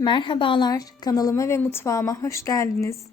Merhabalar, kanalıma ve mutfağıma hoş geldiniz.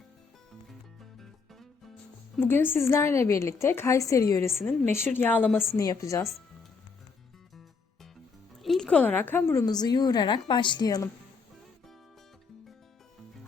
Bugün sizlerle birlikte Kayseri yöresinin meşhur yağlamasını yapacağız. İlk olarak hamurumuzu yoğurarak başlayalım.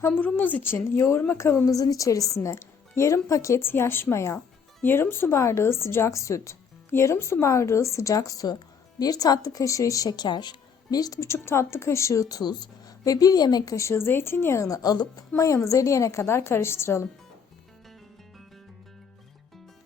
Hamurumuz için yoğurma kabımızın içerisine yarım paket yaş maya, yarım su bardağı sıcak süt, yarım su bardağı sıcak su, bir tatlı kaşığı şeker, bir buçuk tatlı kaşığı tuz ve bir yemek kaşığı zeytinyağını alıp mayamız eriyene kadar karıştıralım.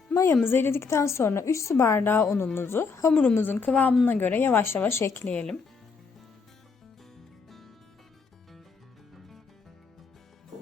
Mayamız eridikten sonra 3 su bardağı unumuzu hamurumuzun kıvamına göre yavaş yavaş ekleyelim.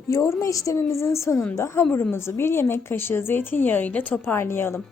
Yoğurma işlemimizin sonunda hamurumuzu bir yemek kaşığı zeytinyağı ile toparlayalım.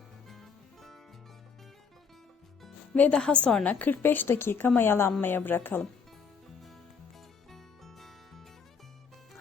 Ve daha sonra 45 dakika mayalanmaya bırakalım.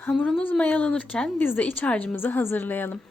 Hamurumuz mayalanırken biz de iç harcımızı hazırlayalım.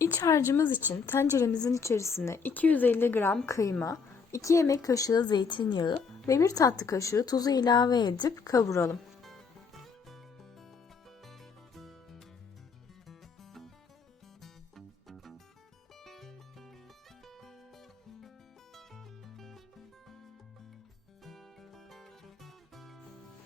İç harcımız için tenceremizin içerisine 250 gram kıyma, 2 yemek kaşığı zeytinyağı ve 1 tatlı kaşığı tuzu ilave edip kavuralım.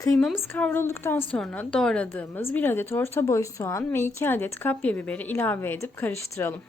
Kıymamız kavrulduktan sonra doğradığımız 1 adet orta boy soğan ve 2 adet kapya biberi ilave edip karıştıralım.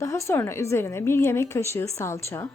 Daha sonra üzerine 1 yemek kaşığı salça,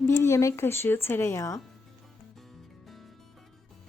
1 yemek kaşığı tereyağı,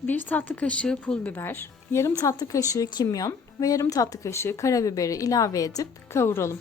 1 tatlı kaşığı pul biber, yarım tatlı kaşığı kimyon ve yarım tatlı kaşığı karabiberi ilave edip kavuralım.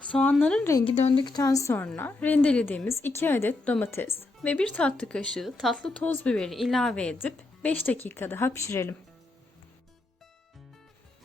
Soğanların rengi döndükten sonra rendelediğimiz 2 adet domates ve 1 tatlı kaşığı tatlı toz biberi ilave edip 5 dakika daha pişirelim.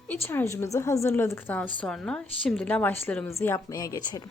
İç harcımızı hazırladıktan sonra şimdi lavaşlarımızı yapmaya geçelim.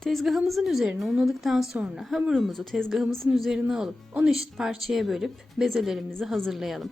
Tezgahımızın üzerine unladıktan sonra hamurumuzu tezgahımızın üzerine alıp 10 eşit parçaya bölüp bezelerimizi hazırlayalım.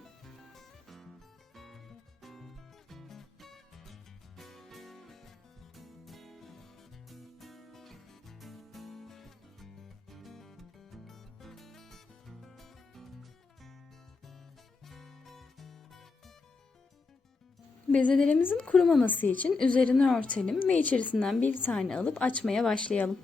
Bezelerimizin kurumaması için üzerini örtelim ve içerisinden bir tane alıp açmaya başlayalım.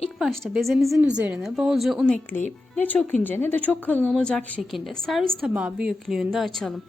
İlk başta bezemizin üzerine bolca un ekleyip ne çok ince ne de çok kalın olacak şekilde servis tabağı büyüklüğünde açalım.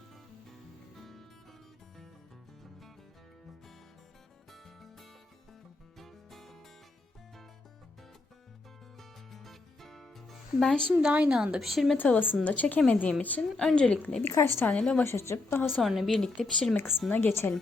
Ben şimdi aynı anda pişirme tavasında çekemediğim için öncelikle birkaç tane lavaş açıp daha sonra birlikte pişirme kısmına geçelim.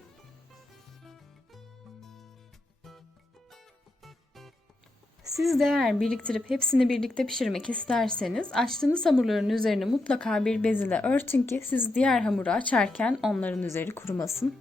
Siz de eğer biriktirip hepsini birlikte pişirmek isterseniz açtığınız hamurların üzerine mutlaka bir bez ile örtün ki siz diğer hamuru açarken onların üzeri kurumasın.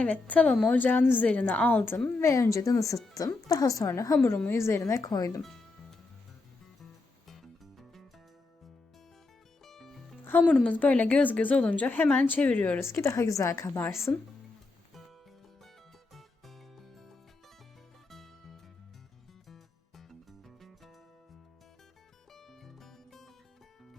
Evet tavamı ocağın üzerine aldım ve önceden ısıttım. Daha sonra hamurumu üzerine koydum. Hamurumuz böyle göz göz olunca hemen çeviriyoruz ki daha güzel kabarsın.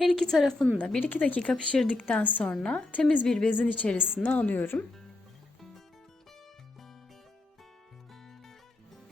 Her iki tarafını da 1-2 dakika pişirdikten sonra temiz bir bezin içerisine alıyorum.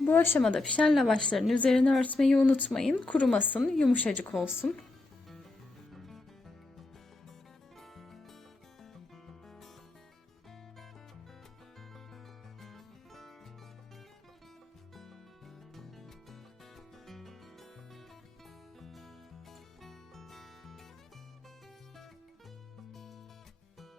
Bu aşamada pişen lavaşların üzerine örtmeyi unutmayın. Kurumasın, yumuşacık olsun.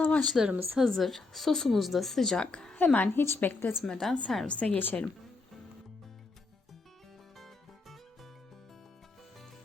Lavaşlarımız hazır, sosumuz da sıcak. Hemen hiç bekletmeden servise geçelim.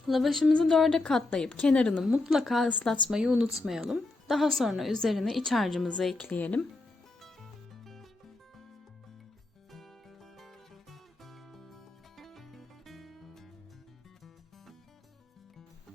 Lavaşımızı dörde katlayıp kenarını mutlaka ıslatmayı unutmayalım. Daha sonra üzerine iç harcımızı ekleyelim.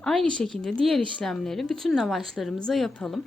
Aynı şekilde diğer işlemleri bütün lavaşlarımıza yapalım.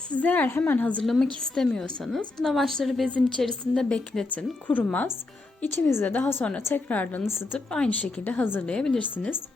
Siz eğer hemen hazırlamak istemiyorsanız lavaşları bezin içerisinde bekletin, kurumaz. İçinizde daha sonra tekrardan ısıtıp aynı şekilde hazırlayabilirsiniz.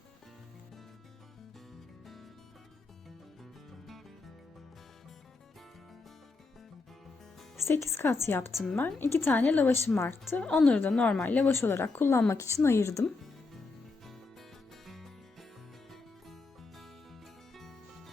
Sekiz kat yaptım ben. 2 tane lavaşım arttı. Onları da normal lavaş olarak kullanmak için ayırdım.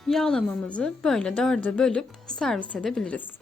Yağlamamızı böyle dörde bölüp servis edebiliriz.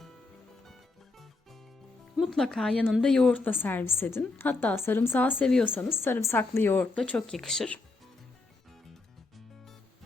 Mutlaka yanında yoğurtla servis edin. Hatta sarımsağı seviyorsanız sarımsaklı yoğurtla çok yakışır.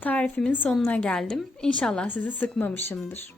Tarifimin sonuna geldim. İnşallah sizi sıkmamışımdır.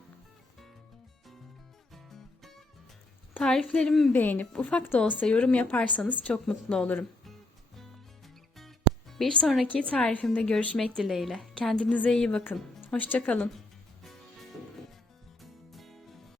Tariflerimi beğenip ufak da olsa yorum yaparsanız çok mutlu olurum. Bir sonraki tarifimde görüşmek dileğiyle. Kendinize iyi bakın. Hoşçakalın.